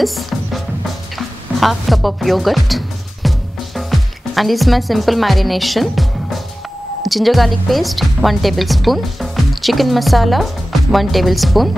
pieces half cup of yogurt and this is my simple marination. Ginger garlic paste 1 tablespoon. Chicken masala 1 tablespoon.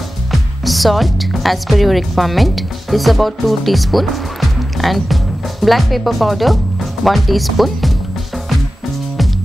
Salt as per your requirement this is about 2 teaspoon. And black pepper powder 1 teaspoon.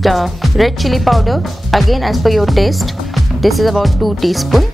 Uh, red chili powder again as per your taste this is about 2 teaspoon.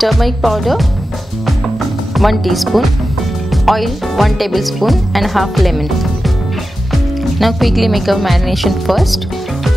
Turmeric powder 1 teaspoon oil 1 tablespoon and half lemon. Now quickly make our marination first.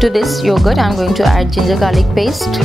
To this yogurt i'm going to add ginger garlic paste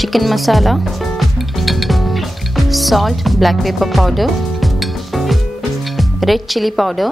chicken masala salt black pepper powder red chili powder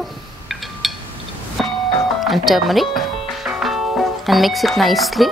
and turmeric and mix it nicely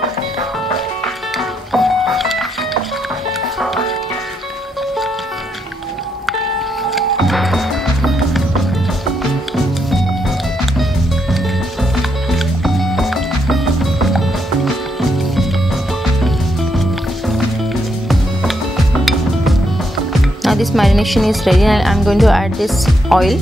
this marination is ready and I'm going to add this oil.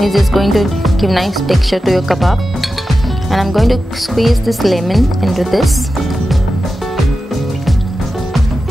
This is going to give nice texture to your kebab. And I'm going to squeeze this lemon into this.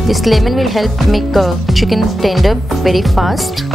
This lemon will help make uh, chicken tender very fast.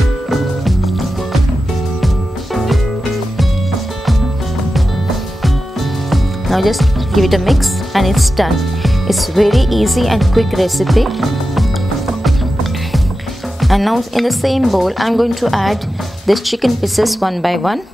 Now just give it a mix and it's done. It's very easy and quick recipe and now in the same bowl I'm going to add this chicken pieces one by one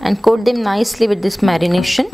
and coat them nicely with this marination.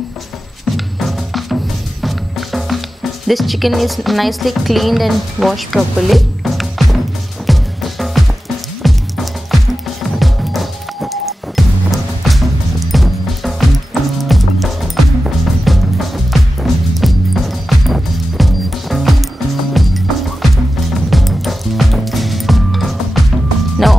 This chicken is nicely cleaned and washed properly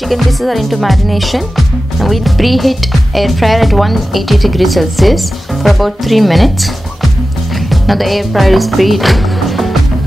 chicken pieces are into marination and we preheat air fryer at 180 degrees celsius for about 3 minutes. Now the air fryer is preheated.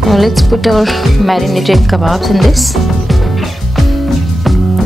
Now let's put our marinated kebabs in this.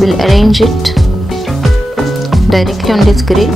We'll arrange it directly on this grill.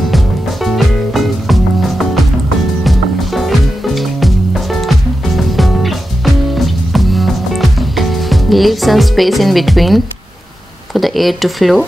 Leave some space in between for the air to flow.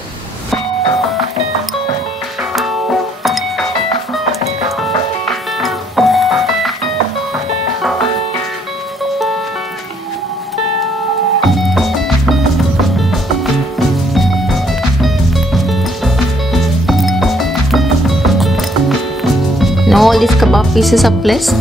Now all these kebab pieces are placed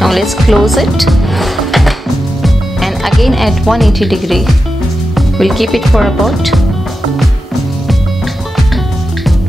now let's close it and again at 180 degree we'll keep it for about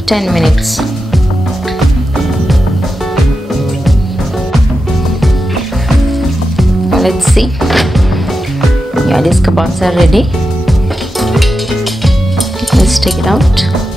10 minutes. Let's see. Yeah these kebabs are ready. Let's take it out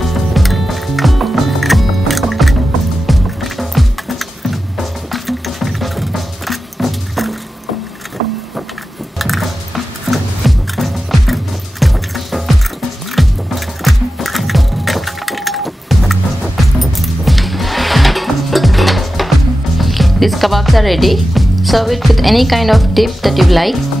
These kebabs are ready. Serve it with any kind of dip that you like.